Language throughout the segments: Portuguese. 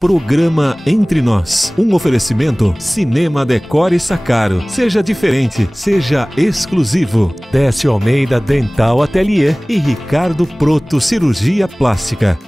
Programa Entre Nós. Um oferecimento Cinema Decore Sacaro. Seja diferente, seja exclusivo. Décio Almeida Dental Atelier e Ricardo Proto Cirurgia Plástica.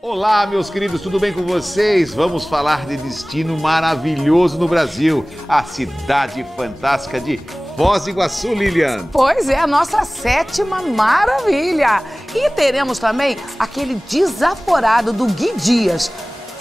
Olá, meus queridos, tudo bem com vocês? Vamos falar de destino maravilhoso no Brasil, a cidade fantástica de Foz do Iguaçu, Lilian. Pois é, a nossa sétima maravilha. E teremos também aquele desaforado do Gui Dias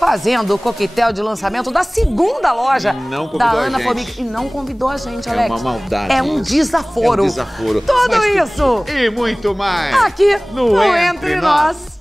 fazendo o coquetel de lançamento da segunda loja não da Ana. Fobic. E não convidou a gente, É Alex. uma maldade É um isso. desaforo. É um desaforo. Tudo Mas isso E muito mais. aqui no, no, Entre, Nós. O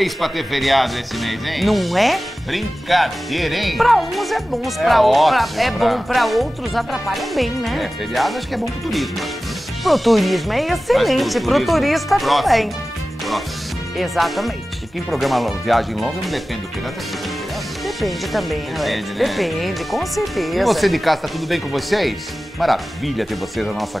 mês pra ter feriado esse mês, hein? Não é? Brincadeira, hein? Pra uns é bom, É pra, ótimo, é pra- bom, pra outros atrapalha bem, É, né? feriado acho que é bom pro turismo. acho, né? Pro turismo é excelente, pro turismo turista próximo, também. Próximo. Exatamente. E quem programa viagem longa não depende do feriado, tá depende. Depende também, Depende, Alex. né? Depende, com certeza. E você de casa, tá tudo bem com vocês? Maravilha ter vocês na nossa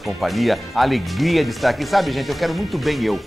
companhia. Alegria de estar aqui. Sabe, gente, eu quero muito bem eu.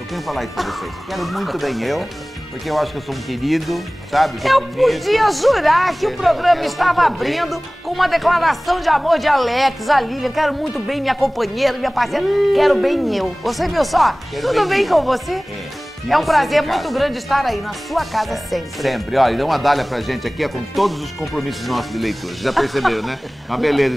Eu quero falar isso pra vocês. Quero muito bem eu, porque eu acho que eu sou um querido, sabe? Sou Eu bonito. podia jurar que o programa estava abrindo com uma declaração de amor de Alex, a Lilian. Quero muito bem minha companheira, minha parceira. Quero bem eu. Você viu só? Quero Tudo bem bem com você? É. E É um você prazer muito grande estar aí na sua casa sempre. Sempre. Olha, e dá uma dália pra gente aqui, ó, com todos os compromissos nossos de leitura. Já perceberam, né? Uma beleza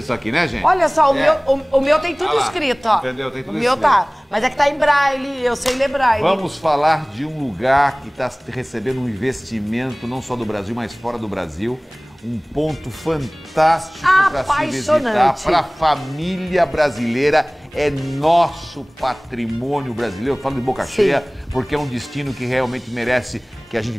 isso aqui, né, gente? Olha só, o, É. meu, o, o meu tem tudo lá, escrito, ó. entendeu? Tem tudo o meu escrito. tá. Mas é que tá em braille, eu sei ler braille. Vamos falar de um lugar que está recebendo um investimento, não só do Brasil, mas fora do Brasil. Um ponto fantástico para se visitar para a família brasileira. É nosso patrimônio brasileiro. Eu falo de boca Sim. cheia, porque é um destino que realmente merece que a gente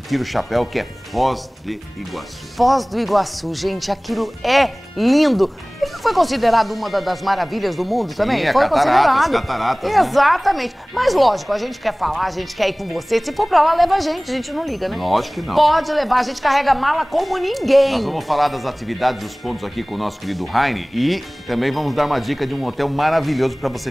tire o chapéu, que é Foz de Iguaçu. Foz do Iguaçu, gente, aquilo é lindo. Ele não foi considerado uma da- das maravilhas do mundo também? é foi cataratas, considerado. cataratas, né? Exatamente. Mas lógico, a gente quer falar, a gente quer ir com você. Se for pra lá, leva a gente, a gente não liga, né? Lógico que não. Pode levar, a gente carrega mala como ninguém. Nós vamos falar das atividades, dos pontos aqui com o nosso querido Heine e também vamos dar uma dica de um hotel maravilhoso para você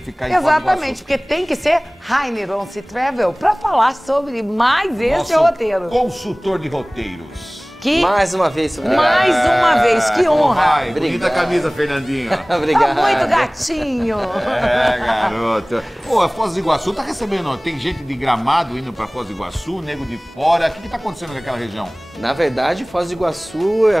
ficar em. Exatamente, porque tem que ser Heine Ronce Travel pra falar sobre mais esse Nosso roteiro. Consultor de roteiros. Que Mais uma vez, obrigado. mais uma vez, que honra. vai? Bonita camisa, Fernandinho. Obrigado. Tá muito gatinho. É, garoto. Pô, a Foz do Iguaçu tá recebendo, tem gente de Gramado indo pra Foz do Iguaçu, nego de fora. O que que tá acontecendo naquela região? Na verdade, Foz do Iguaçu, é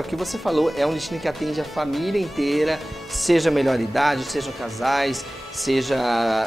o que você falou, é um destino que atende a família inteira, seja melhor idade, sejam casais, seja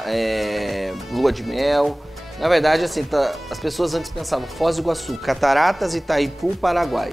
é, lua de mel. Na verdade, assim, tá- as pessoas antes pensavam Foz do Iguaçu, Cataratas, Itaipu, Paraguai.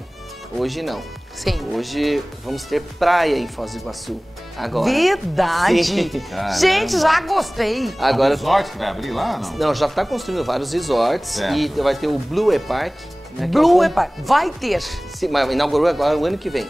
Hoje não. Sim. Hoje vamos ter praia em Foz do Iguaçu. Agora. Verdade. Gente, já gostei. Agora, Os resorts que vai abrir lá, não? não, já está construindo vários resorts Certo. e vai ter o Blue E Park. né, é o Blue é pa- vai ter. Sim, mas inaugurou agora o ano que vem.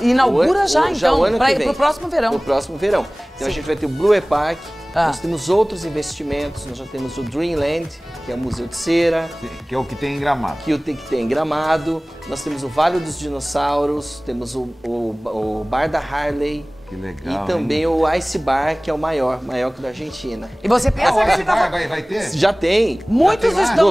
Inaugura O- já, o- então, o ano para que ir vem. pro próximo verão. Pro próximo verão. Então a Sim. gente vai ter o Blue E Park, Ah. nós temos outros investimentos, nós já temos o Dreamland, que é o Museu de Cera, Que é o que tem em Gramado. que o tem que ter em Gramado, nós temos o Vale dos Dinossauros, temos o, o, o Bar da Harley Que legal, e também o Ice Bar, que é o maior, maior que o da Argentina. E você Ah, pensa o que Ice ele tá Bar vai, vai ter? Já tem. Muitos Já tem estão Do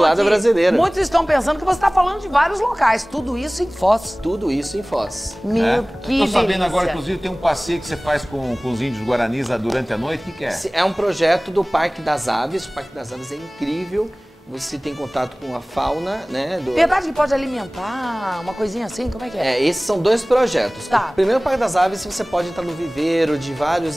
lado aqui, brasileiro. Muitos estão pensando que você está falando de vários locais. Tudo isso em Foz. Tudo isso em Foz. Meu, É. que Tô sabendo agora, inclusive, tem um passeio que você faz com, com os índios guaranis durante a noite. O que, que é? É um projeto do Parque das Aves. O Parque das Aves é incrível. Você tem contato com a fauna, né? do- Verdade que pode alimentar, uma coisinha assim, como é que é? É, esses são dois projetos. Tá. O primeiro Parque das Aves você pode entrar no viveiro de vários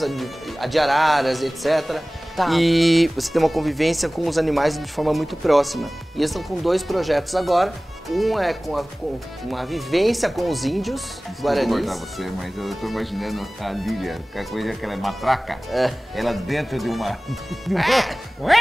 de, de araras, etc. Tá. E você tem uma convivência com os animais de forma muito próxima. E eles estão com dois projetos agora. Um é com, a, com uma vivência com os índios Desculpa guaranis. cortar você, mas eu tô imaginando a Lília, com a coisa que ela é matraca, É. ela dentro de uma. de uma-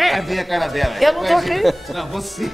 É bem a cara dela. Eu não tô Imagina- Não, você.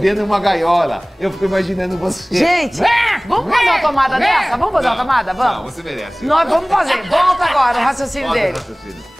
Dentro de uma gaiola. Eu fico imaginando você. Gente, vamos fazer uma tomada dessa? Vamos fazer uma Não, tomada? Não, Vamos. você merece. Nós vamos fazer. Volta agora o raciocínio o dele. raciocínio.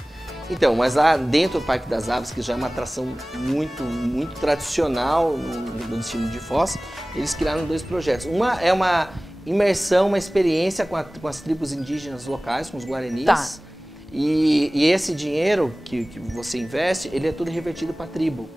Então, mas lá dentro do Parque das Aves, que já é uma atração muito, muito tradicional no, no destino de Foz, eles criaram dois projetos. Uma é uma imersão, uma experiência com, a- com as tribos indígenas locais, com os guaranis. Tá. E, e esse dinheiro que, que você investe, ele é tudo revertido para a tribo.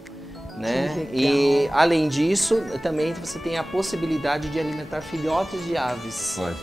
Né? Que. E além disso, também você tem a possibilidade de alimentar filhotes de aves. Olha,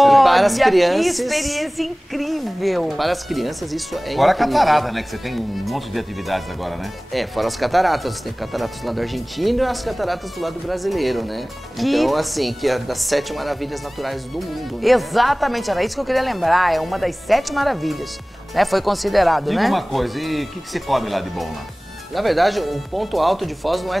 Para as que crianças- experiência incrível. Para as crianças, isso é Fora a incrível. catarata, né? Que você tem um monte de atividades agora, né? É, fora as cataratas. Tem cataratas do lado argentino e as cataratas do lado brasileiro, né? Que- Então, assim, que é das sete maravilhas naturais do mundo. Né? Exatamente, era isso que eu queria lembrar. É uma das sete maravilhas. Né? Foi considerado, Diga né? uma coisa, e o que, que você come lá de bom lá? Na verdade, o ponto alto de Foz não é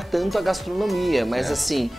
tanto a gastronomia, mas Certo. assim,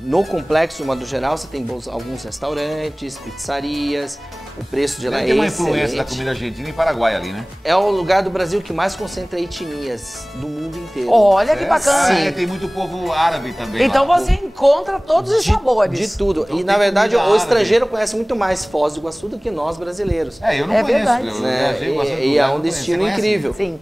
no complexo, modo geral, você tem bons- alguns restaurantes, pizzarias, o preço de lá Tem é uma influência da comida argentina e Paraguai ali, né? É o lugar do Brasil que mais concentra etnias do mundo inteiro. Olha que É, bacana. é, tem muito povo árabe também Então lá. você encontra todos os sabores. De tudo. Então e tem na verdade, o árabe. estrangeiro conhece muito mais Foz do Iguaçu do que nós brasileiros. É, eu não É conheço. verdade. Eu né? viajei bastante E, e é um destino incrível. Sim,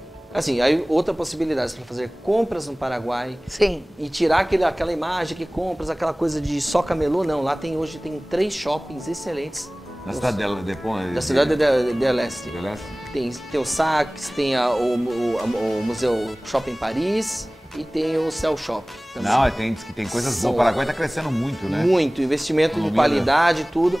Assim, aí outra possibilidade para fazer compras no Paraguai sim. e tirar aquele, aquela imagem que compras, aquela coisa de só camelô, não. Lá tem hoje tem três shoppings excelentes Na cidade dela, depois. da cidade de, de Leste. de Leste? Tem, tem o Saks, tem a- o, o- a- o Museu Shopping Paris e tem o Cell Shop. também. Não, tem, que tem coisas São- boas. O Paraguai tá crescendo muito, né? Muito, investimento de Economia, qualidade e tudo.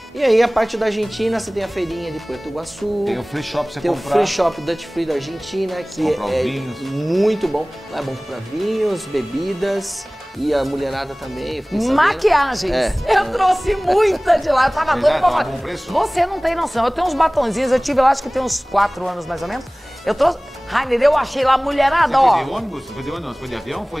E aí a parte da Argentina, você tem a feirinha de Puerto Iguaçu. Tem o free shop você Tem o comprar. Free Shop Dutch Free da Argentina, que é vinhos. muito bom. Lá é bom comprar vinhos, bebidas e a mulherada também. Maquiagens. É. Eu trouxe muita de lá. Eu tava doida já pra falar. bom preço? Você não tem noção. Eu tenho uns batonzinhos. Eu tive lá, acho que tem uns quatro anos mais ou menos. Eu trouxe. Rainer, eu achei lá mulherada, Você foi de ó. ônibus? Você foi de ônibus? Você foi de avião ou foi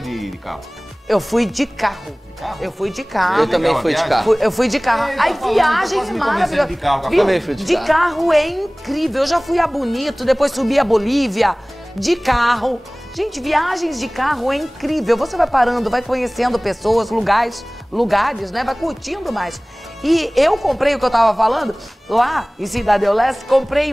de, de carro? Eu fui de carro. carro? Eu fui de Eu carro. também legal a fui de viagem? carro. Fui- eu fui de carro. Tá Aí viagem tô quase me maravilhosa. de carro, Viu? Também fui de de carro. carro é incrível. Eu já fui a Bonito, depois subi a Bolívia de carro. Gente, viagens de carro é incrível. Você vai parando, vai conhecendo pessoas, lugares, lugares, né? Vai curtindo mais. E eu comprei o que eu tava falando lá em Cidade do Leste, comprei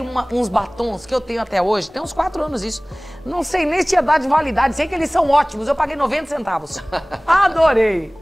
uma- uns batons que eu tenho até hoje. Tem uns quatro anos isso. Não sei nem se tinha data de validade, sei que eles são ótimos. Eu paguei 90 centavos. Adorei.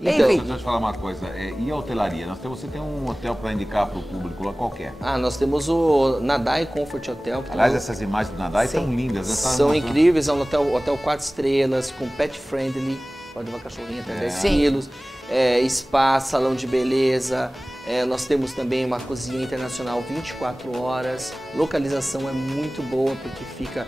Então, Enfim. Deixa eu te falar uma coisa. é, e a hotelaria? Nós temos, você tem um hotel para indicar para o público lá qualquer. Ah, nós temos o Nadai Comfort Hotel. que Aliás, essas imagens do Nadai Sim. são lindas. né? São mostrando- incríveis, é um hotel, hotel 4 estrelas, com pet friendly, pode levar cachorrinho até 10 Sim. quilos, é, spa, salão de beleza, é, nós temos também uma cozinha internacional 24 horas, localização é muito boa porque fica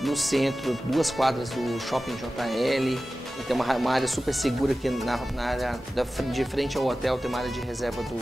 no centro, duas quadras do Shopping JL, e tem uma, uma área super segura que na, na área da, de frente ao hotel tem uma área de reserva do,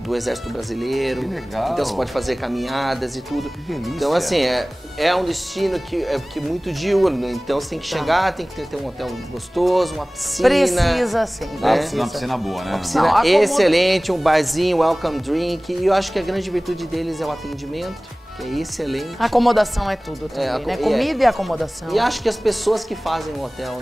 do Exército Brasileiro. Que legal. Então você pode fazer caminhadas e tudo. delícia. Então assim, é, é um destino que é que é muito diurno, então você tem que Tá. chegar, tem que ter, ter um hotel gostoso, uma piscina. Precisa sim. Dá uma Precisa. piscina boa, né? Uma piscina Não, excelente, um barzinho, welcome drink. E eu acho que a grande virtude deles é o atendimento, que é excelente. Acomodação é tudo também, a- né? e é- Comida e acomodação. E acho que as pessoas que fazem o hotel,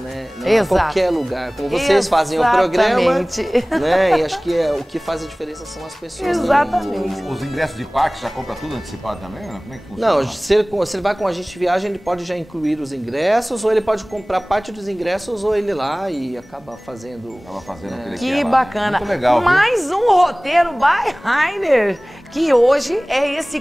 né? Não é Exato. qualquer lugar. Como vocês fazem o programa, Exatamente. né? E acho que é, o que faz a diferença são as pessoas. né? Exatamente. Os ingressos de parque já compra tudo antecipado também? né? Como é que funciona? Não, se ele, se ele vai com a gente de viagem, ele pode já incluir os ingressos, ou ele pode comprar parte dos ingressos, ou ele ir lá e acaba fazendo. Tava fazendo É. aquele Que lá, né? bacana. Muito legal, viu? Mais um roteiro by Rainer, que hoje é esse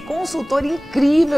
consultor incrível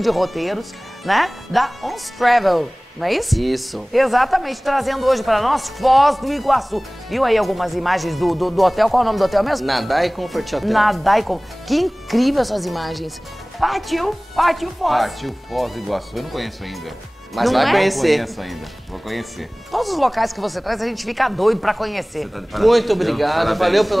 de roteiros, né? Da Ons Travel, não é isso? Isso. Exatamente, trazendo hoje para nós Foz do Iguaçu. Viu aí algumas imagens do, do, do hotel? Qual é o nome do hotel mesmo? Nadar e Comfort Hotel. Nadaicon. Que incrível essas imagens. Partiu, partiu Foz. Partiu Foz do Iguaçu. Eu não conheço ainda. Mas Não vai é? Não conhecer. conheço ainda. Vou conhecer. Todos os locais que você traz, a gente fica doido pra conhecer. Tá Muito obrigado, Parabéns. valeu pela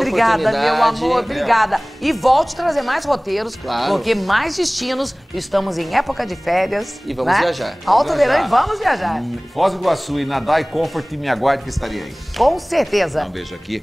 Obrigada, oportunidade. meu amor, obrigada. E volte a trazer mais roteiros, Claro. porque mais destinos, estamos em época de férias. E vamos né? viajar. Alto verão e vamos viajar. Hum, Foz do Iguaçu e Nadai Comfort me aguarde que estarei aí. Com certeza. um beijo aqui.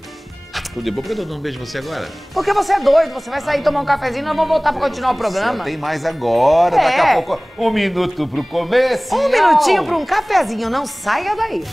Tudo de bom? Por que eu tô dando um beijo em você agora? Porque você é doido, você vai sair tomar um cafezinho e nós vamos voltar pra continuar o programa. Tem mais agora, É. daqui a pouco. Um minuto pro começo. Um minutinho pra um cafezinho, não saia daí.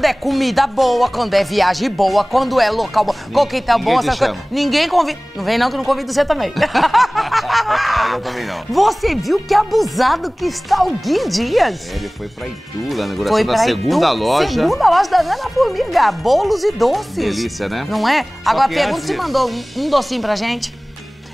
Quando é comida boa, quando é viagem boa, quando é local bom, coquetel ninguém bom, essas coisas. Ninguém convida. Não vem não, que não convido você também. Eu também não. Você viu que abusado que está o Gui Dias? É, Ele foi pra Itu, na inauguração Foi da segunda Itu, loja. Segunda loja da Ana Formiga, bolos e doces. Delícia, né? Não é? Agora que pergunta antes se mandou um, um docinho pra gente.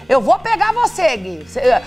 Eu vou pegar você, Gui. Você, eh,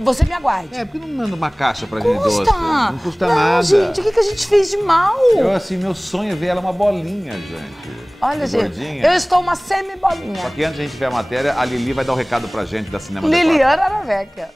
você me aguarde. É, por que não manda uma caixa pra gente Custa! doce? Não custa Não, nada. gente, o que, que a gente fez de mal? Eu, assim, meu sonho é ver ela uma bolinha, gente. Olha, gente, Gordinha. eu estou uma semi-bolinha. Só que antes de a gente ver a matéria, a Lili vai dar um recado pra gente da Cinema. Liliana Araveca.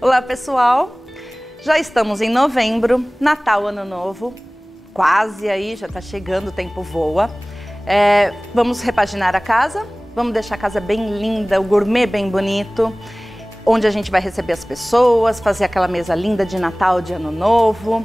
Olá, pessoal. Já estamos em novembro, Natal, Ano Novo. Quase aí, já está chegando, o tempo voa. É, vamos repaginar a casa, vamos deixar a casa bem linda, o gourmet bem bonito, onde a gente vai receber as pessoas, fazer aquela mesa linda de Natal, de Ano Novo.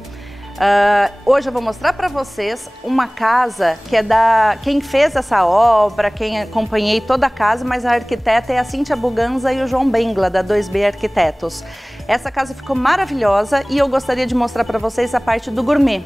Ah, hoje eu vou mostrar para vocês uma casa que é da quem fez essa obra, quem acompanhei toda a casa, mas a arquiteta é a Cíntia Buganza e o João Bengla da 2B Arquitetos. Essa casa ficou maravilhosa e eu gostaria de mostrar para vocês a parte do gourmet.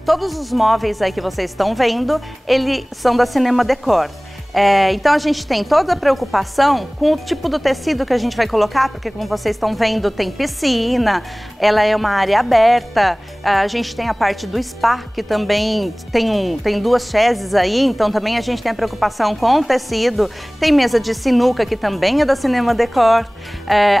Todos os móveis aí que vocês estão vendo, eles são da Cinema Decor. É, então a gente tem toda a preocupação com o tipo do tecido que a gente vai colocar, porque como vocês estão vendo, tem piscina, ela é uma área aberta, a gente tem a parte do spa, que também tem, um, tem duas chases aí, então também a gente tem a preocupação com o tecido, tem mesa de sinuca, que também é da Cinema Decor, é,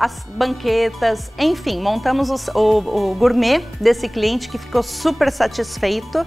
as banquetas, enfim, montamos os- o, o gourmet desse cliente que ficou super satisfeito.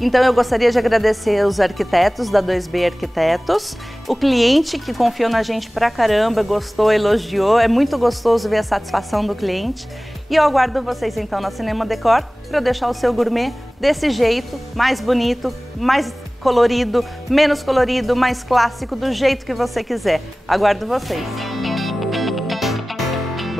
Então eu gostaria de agradecer os arquitetos da 2B Arquitetos, o cliente que confiou na gente pra caramba, gostou, elogiou, é muito gostoso ver a satisfação do cliente. E eu aguardo vocês então na Cinema Decor para deixar o seu gourmet desse jeito, mais bonito, mais colorido, menos colorido, mais clássico, do jeito que você quiser. Aguardo vocês.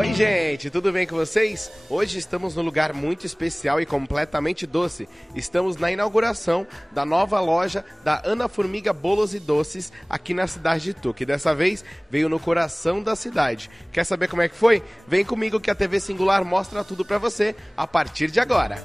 Oi, gente, tudo bem com vocês? Hoje estamos num lugar muito especial e completamente doce. Estamos na inauguração da nova loja da Ana Formiga Bolos e Doces aqui na cidade de Itu, que dessa vez veio no coração da cidade. Quer saber como é que foi? Vem comigo que a TV Singular mostra tudo pra você a partir de agora.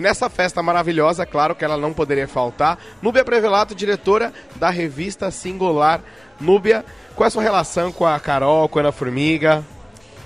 E nessa festa maravilhosa, claro que ela não poderia faltar, Núbia Prevelato, diretora da revista Singular. Núbia, qual é a sua relação com a Carol, com a Ana Formiga?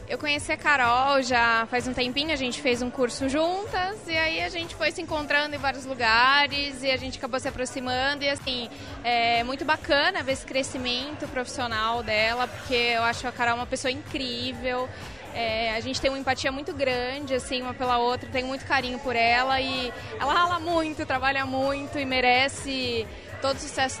Eu conheci a Carol já faz um tempinho, a gente fez um curso juntas e aí a gente foi se encontrando em vários lugares e a gente acabou se aproximando e assim, é muito bacana ver esse crescimento profissional dela, porque eu acho a Carol uma pessoa incrível. É, a gente tem uma empatia muito grande, assim, uma pela outra, tem muito carinho por ela e ela rala muito, trabalha muito e merece todo o sucesso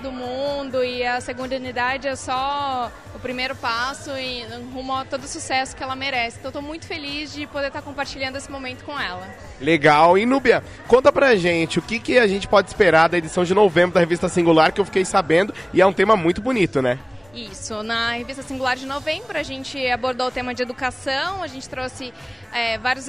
do mundo e a segunda unidade é só o primeiro passo e rumo a todo o sucesso que ela merece. Então estou muito feliz de poder estar compartilhando esse momento com ela. Legal. E Núbia, conta pra gente o que, que a gente pode esperar da edição de novembro da revista Singular, que eu fiquei sabendo, e é um tema muito bonito, né? Isso, na revista Singular de novembro a gente abordou o tema de educação, a gente trouxe é, vários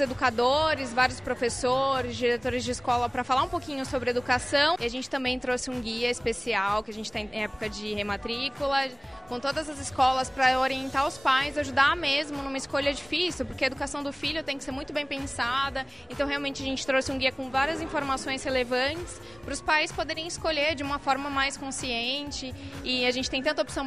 educadores, vários professores, diretores de escola para falar um pouquinho sobre educação. E a gente também trouxe um guia especial que a gente tem em época de rematrícula, com todas as escolas para orientar os pais, ajudar mesmo numa escolha difícil, porque a educação do filho tem que ser muito bem pensada. Então, realmente, a gente trouxe um guia com várias informações relevantes para os pais poderem escolher de uma forma mais consciente. E a gente tem tanta opção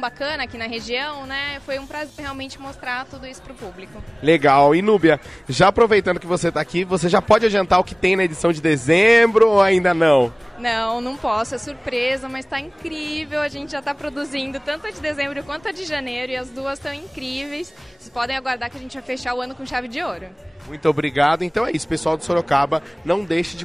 bacana aqui na região, né? Foi um prazer realmente mostrar tudo isso para o público. Legal. E Núbia, já aproveitando que você está aqui, você já pode adiantar o que tem na edição de dezembro ou ainda não? Não, não posso, é surpresa, mas está incrível. A gente já está produzindo tanto a de dezembro quanto a de janeiro e as duas estão incríveis. Vocês podem aguardar que a gente vai fechar o ano com chave de ouro. Muito obrigado. Então é isso, pessoal do Sorocaba. Não deixe de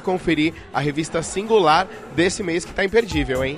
conferir a revista singular desse mês que está imperdível, hein?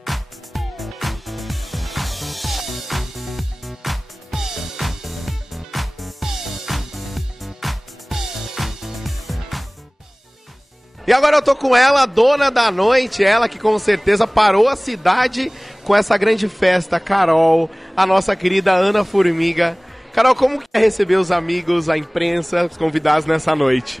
E agora eu tô com ela, dona da noite, ela que com certeza parou a cidade com essa grande festa, Carol, a nossa querida Ana Formiga. Carol, como que é receber os amigos, a imprensa, os convidados nessa noite?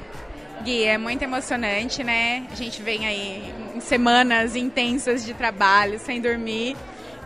Gui, é muito emocionante, né? A gente vem aí em semanas intensas de trabalho, sem dormir.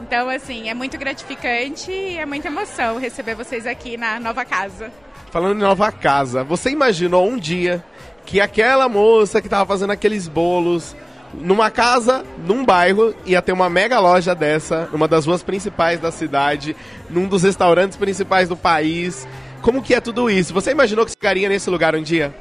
Então, assim, é muito gratificante e é muita emoção receber vocês aqui na nova casa. Falando em nova casa, você imaginou um dia que aquela moça que estava fazendo aqueles bolos numa casa, num bairro, ia ter uma mega loja dessa, numa das ruas principais da cidade, num dos restaurantes principais do país. Como que é tudo isso? Você imaginou que chegaria nesse lugar um dia?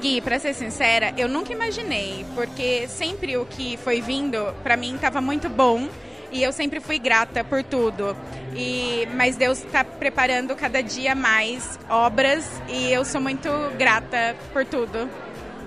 Gui, pra ser sincera, eu nunca imaginei, porque sempre o que foi vindo, pra mim, estava muito bom e eu sempre fui grata por tudo. E, mas Deus está preparando cada dia mais obras e eu sou muito grata por tudo.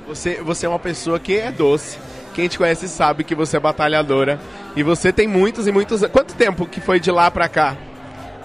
Você, você é uma pessoa que é doce. Quem te conhece sabe que você é batalhadora. E você tem muitos e muitos. Quanto tempo que foi de lá pra cá?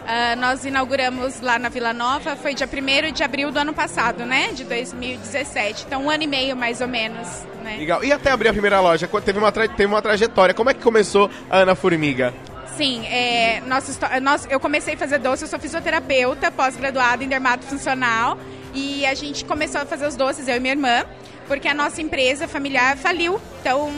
Uh, nós inauguramos lá na Vila Nova, foi dia 1 de abril do ano passado, né? De 2017. Então, um ano e meio mais ou menos. Né? Legal. E até abrir a primeira loja, teve uma, teve uma trajetória. Como é que começou a Ana Formiga? Sim, é, nossa, nós, eu comecei a fazer doce, eu sou fisioterapeuta, pós-graduada em dermato funcional. E a gente começou a fazer os doces, eu e minha irmã porque a nossa empresa familiar faliu. Então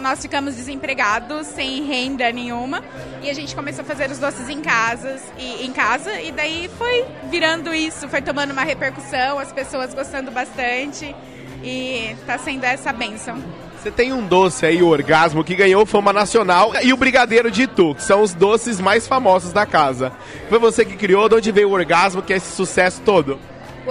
nós ficamos desempregados, sem renda nenhuma, e a gente começou a fazer os doces em casas e em casa e daí foi virando isso, foi tomando uma repercussão, as pessoas gostando bastante e está sendo essa benção. Você tem um doce aí, o Orgasmo, que ganhou fama nacional, e o Brigadeiro de Itu, que são os doces mais famosos da casa. Foi você que criou, de onde veio o Orgasmo, que é esse sucesso todo? O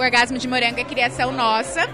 Orgasmo de Morango é criação nossa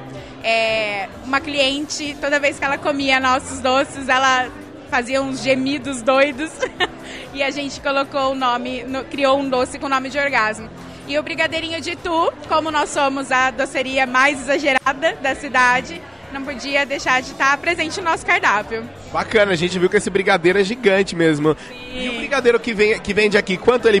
é, uma cliente, toda vez que ela comia nossos doces, ela fazia uns gemidos doidos e a gente colocou o nome, no, criou um doce com o nome de orgasmo. E o Brigadeirinho de Tu, como nós somos a doceria mais exagerada da cidade, não podia deixar de estar presente no nosso cardápio. Bacana, a gente viu que esse brigadeiro é gigante mesmo. Sim. E o brigadeiro que, vem, que vende aqui, quanto ele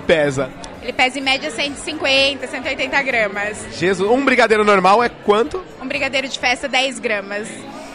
pesa? Ele pesa em média 150, 180 gramas. Jesus, um brigadeiro normal é quanto? Um brigadeiro de festa, 10 gramas.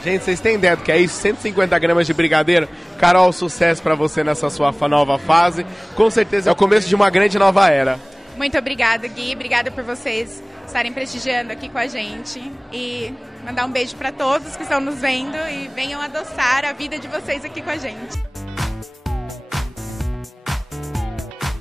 Gente, vocês têm ideia do que é isso? 150 gramas de brigadeiro? Carol, sucesso para você nessa sua nova fase. Com certeza é o começo de uma grande nova era. Muito obrigada, Gui. Obrigada por vocês estarem prestigiando aqui com a gente. E mandar um beijo para todos que estão nos vendo e venham adoçar a vida de vocês aqui com a gente.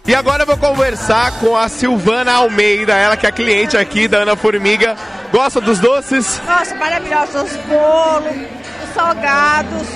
E agora eu vou conversar com a Silvana Almeida, ela que é cliente aqui da Ana Formiga. Gosta dos doces? Nossa, maravilhosos. Os bolos, os salgados,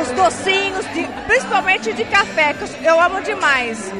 os docinhos, de, principalmente de café, que eu amo demais.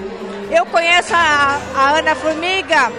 Eu conheço a, a Ana Formiga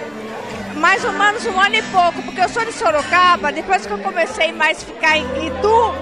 mais ou menos um ano e pouco, porque eu sou de Sorocaba, depois que eu comecei mais a ficar em Itu,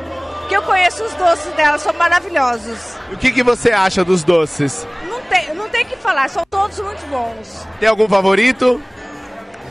que eu conheço os doces dela, são maravilhosos. O que, que você acha dos doces? Não tem que falar, são todos muito bons. Tem algum favorito?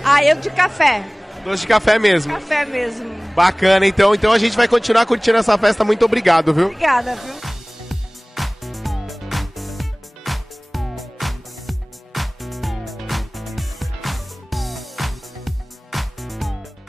Ah, eu de café. Doce de café mesmo? Café mesmo. Bacana, então. Então a gente vai continuar curtindo essa festa. Muito obrigado, viu? Obrigada, viu?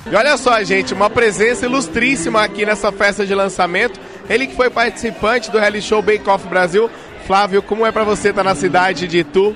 E olha só, gente, uma presença ilustríssima aqui nessa festa de lançamento. Ele que foi participante do Rally Show Bake Off Brasil Flávio, como é pra você estar na cidade de Itu?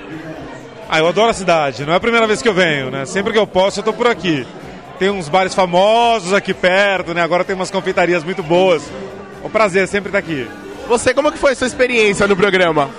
Ah, eu adoro a cidade. Não é a primeira vez que eu venho, né? Sempre que eu posso, eu tô por aqui. Tem uns bares famosos aqui perto, né? Agora tem umas confeitarias muito boas. É um prazer sempre estar aqui. Você, como que foi a sua experiência no programa?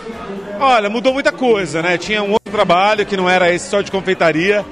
Olha, mudou muita coisa, né? Tinha um outro trabalho que não era esse só de confeitaria.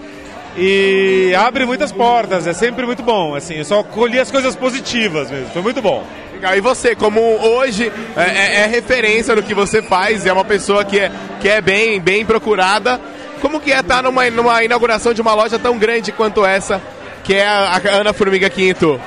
E abre muitas portas, é sempre muito bom. Assim, eu só colhi as coisas positivas mesmo. Foi muito bom. Legal. E você, como hoje é, é- é referência no que você faz, é uma pessoa que é, que é bem, bem procurada, como que é estar numa, numa inauguração de uma loja tão grande quanto essa, que é a, a Ana Formiga Itu?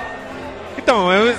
Então, é,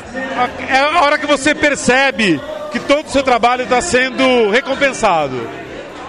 é a hora que você percebe que todo o seu trabalho está sendo recompensado.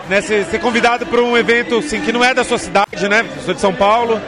Né? Ser, ser convidado para um evento assim, que não é da sua cidade, né? Sou de São Paulo.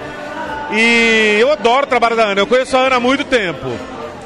E eu adoro o trabalho da Ana. Eu conheço a Ana há muito tempo.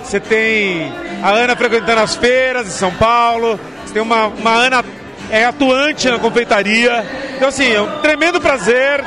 Você tem a Ana frequentando as feiras em São Paulo. Você tem uma, uma Ana é, atuante na confeitaria. Então, assim, é um tremendo prazer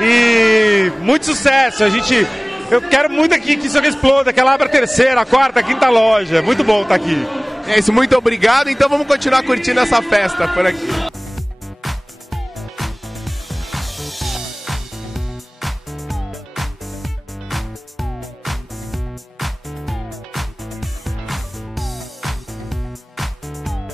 e muito sucesso. A gente. Eu quero muito aqui que isso aqui exploda, que ela abra a terceira, a quarta, a quinta loja. Muito bom estar aqui. É isso, muito obrigado. Então vamos continuar curtindo essa festa por aqui.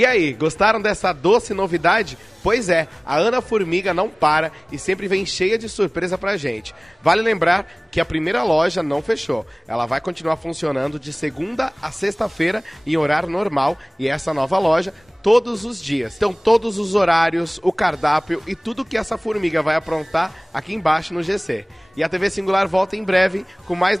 E aí, gostaram dessa doce novidade? Pois é, a Ana Formiga não para e sempre vem cheia de surpresa pra gente. Vale lembrar que a primeira loja não fechou. Ela vai continuar funcionando de segunda a sexta-feira em horário normal e essa nova loja todos os dias. Então, todos os horários, o cardápio e tudo que essa formiga vai aprontar aqui embaixo no GC. E a TV Singular volta em breve com mais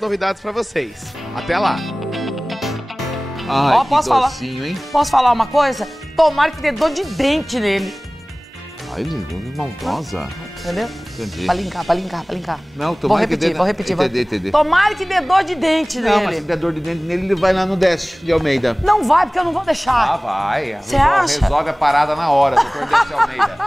novidades pra vocês. Até lá! Ai, Ó, que posso falar? docinho, hein? Posso falar uma coisa? Tomara que dê dor de dente nele. Ai, que maldosa. Entendeu? Entendi. Pra linkar, pra linkar, pra linkar. Não, Vou tomara que repetir, dê- vou repetir. vou Entendi. Tomara que dê dor de dente Não, mas se nele. der dor de dente nele, ele vai lá no Décio de Almeida. Não vai, porque eu não vou deixar. Ah, vai. Você acha? Resolve a parada na hora, doutor Décio Almeida.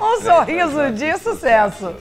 Um sorriso de sucesso.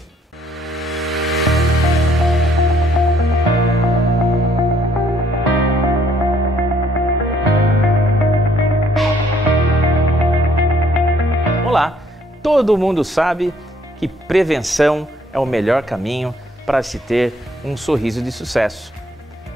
Todo mundo sabe que prevenção é o melhor caminho para se ter um sorriso de sucesso.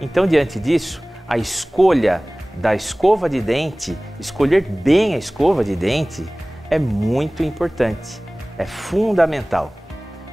Então, diante disso, a escolha da escova de dente, escolher bem a escova de dente, é muito importante, é fundamental.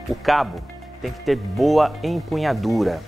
O cabo tem que ter boa empunhadura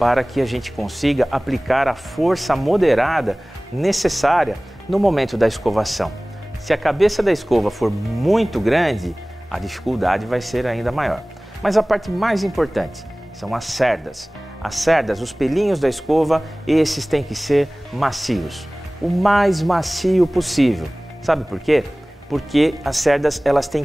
para que a gente consiga aplicar a força moderada necessária no momento da escovação. Se a cabeça da escova for muito grande, a dificuldade vai ser ainda maior. Mas a parte mais importante são as cerdas. As cerdas, os pelinhos da escova, esses têm que ser macios, o mais macio possível. Sabe por quê? Porque as cerdas elas têm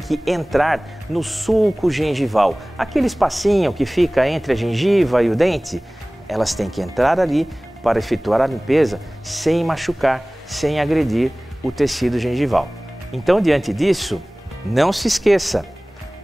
que entrar no sulco gengival, aquele espacinho que fica entre a gengiva e o dente, elas têm que entrar ali para efetuar a limpeza sem machucar, sem agredir o tecido gengival. Então, diante disso, não se esqueça: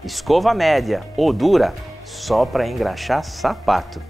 escova média ou dura só para engraxar sapato.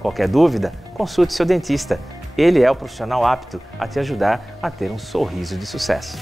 Qualquer dúvida, consulte seu dentista. Ele é o profissional apto a te ajudar a ter um sorriso de sucesso.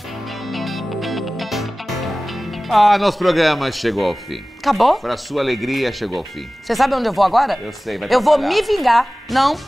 Ah, nosso programa chegou ao fim. Acabou? Para sua alegria, chegou ao fim. Você sabe onde eu vou agora? Eu sei, vai Eu vou me vingar. Não.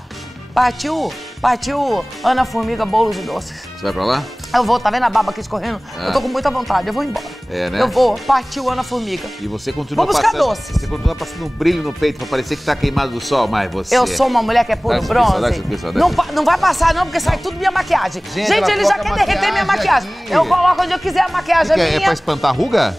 Partiu, partiu Ana Formiga Bolos e Doces. Você vai pra lá? Eu vou, tá vendo a baba aqui escorrendo? Ah. Eu tô com muita vontade, eu vou embora. É, né? Eu vou, partiu Ana Formiga. E você continua Vou buscar passando, doces. Você continua passando um brilho no peito pra parecer que tá queimado do sol, mas você... Eu sou uma mulher que é puro dá bronze. dá Não, licença. pa- não vai passar não, porque sai tudo minha maquiagem. Gente, Gente, ele já quer derreter minha maquiagem aqui. Eu coloco onde eu quiser a maquiagem Que é é, é minha. pra espantar ruga?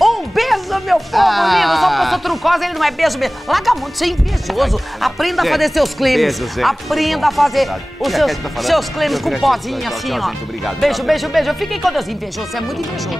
Um beijo, meu povo Ah. lindo. Só porque eu sou trucosa, ele não é beijo mesmo. Larga muito, você é invejoso. Aprenda a Gente, fazer seus cremes. beijo. Aprenda a fazer os seus, tá seus com pozinho assim, ó. Obrigado. Beijo, beijo, beijo. Fiquem com Deus invejoso. Você é muito invejoso.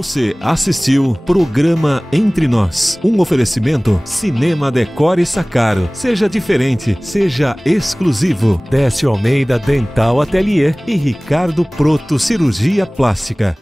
Você assistiu programa Entre Nós, um oferecimento Cinema Decore Sacaro. Seja diferente, seja exclusivo. Décio Almeida Dental Atelier e Ricardo Proto Cirurgia Plástica.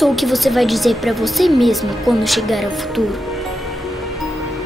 Pensou o que você vai dizer para você mesmo quando chegar ao futuro?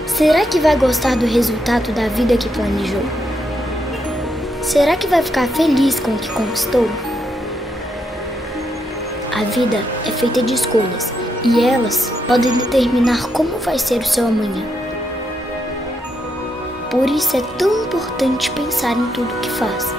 Será que vai gostar do resultado da vida que planejou? Será que vai ficar feliz com o que conquistou? A vida é feita de escolhas e elas podem determinar como vai ser o seu amanhã. Por isso é tão importante pensar em tudo que faz.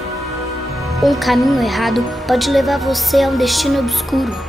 Um caminho errado pode levar você a um destino obscuro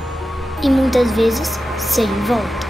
e muitas vezes sem volta.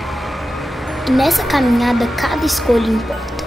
E nessa caminhada, cada escolha importa.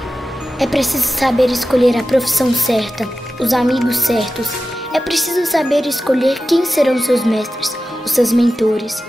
É preciso saber escolher a profissão certa, os amigos certos. É preciso saber escolher quem serão seus mestres, os seus mentores.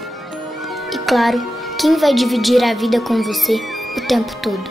E claro, quem vai dividir a vida com você o tempo todo.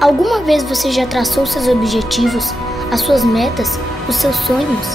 Alguma vez você já traçou seus objetivos, as suas metas, os seus sonhos?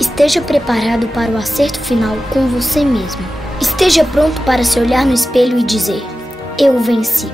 Esteja preparado para o acerto final com você mesmo. Esteja pronto para se olhar no espelho e dizer: Eu venci.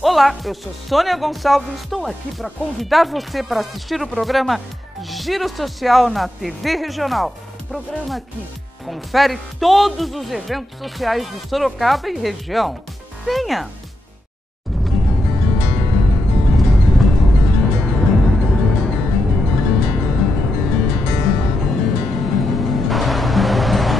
Olá, eu sou Sônia Gonçalves e estou aqui para convidar você para assistir o programa Giro Social na TV Regional. Programa que confere todos os eventos sociais de Sorocaba e região. Venha!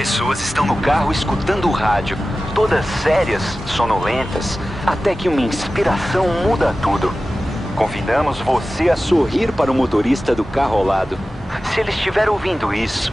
Pessoas estão no carro escutando o rádio, todas sérias, sonolentas, até que uma inspiração muda tudo. Convidamos você a sorrir para o motorista do carro ao lado. Se ele estiver ouvindo isso,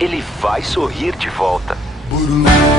ele vai sorrir de volta. Pronto,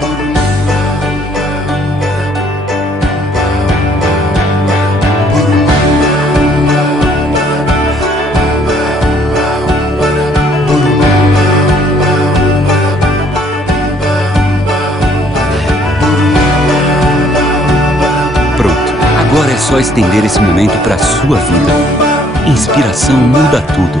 só estender esse momento para sua vida. Inspiração muda tudo.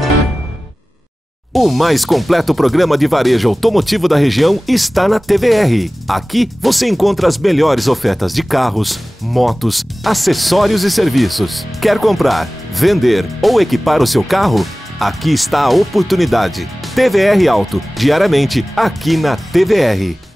O mais completo programa de varejo automotivo da região está na TVR. Aqui você encontra as melhores ofertas de carros, motos, acessórios e serviços. Quer comprar, vender ou equipar o seu carro? Aqui está a oportunidade. TVR Auto, diariamente aqui na TVR.